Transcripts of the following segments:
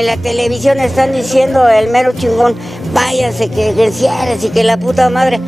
En la televisión están diciendo el mero chingón, váyanse que encierres y que la puta madre.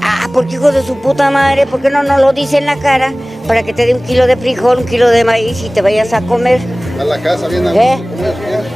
Ah, porque hijo de su puta madre, ¿por qué no nos lo dice en la cara? Para que te dé un kilo de frijol, un kilo de maíz y te vayas a comer. A la casa bien a ¿Eh?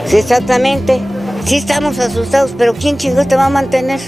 Sí, exactamente. Sí estamos asustados, pero ¿quién chingos te va a mantener?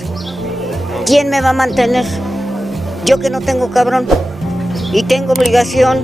¿Quién me va a mantener? Yo que no tengo cabrón y tengo obligación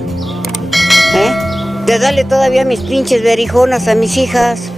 ¿eh? de darle todavía mis pinches berijonas a mis hijas.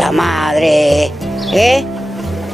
La madre, ¿eh?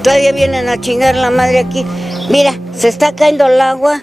Todavía vienen a chingar la madre aquí. Mira, se está cayendo el agua,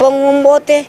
pongo un bote,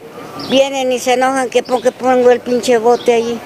vienen y se enojan que porque pongo el pinche bote allí.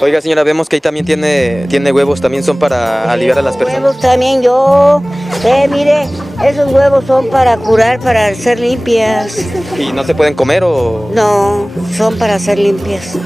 Oiga señora, vemos que ahí también tiene, tiene huevos, también son para aliviar a las personas. Huevos también yo. Eh, mire, esos huevos son para curar, para ser limpias. ¿Y no se pueden comer o...? No, son para ser limpias.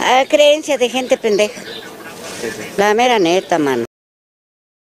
Ah, creencia de gente pendeja. La mera neta, mano.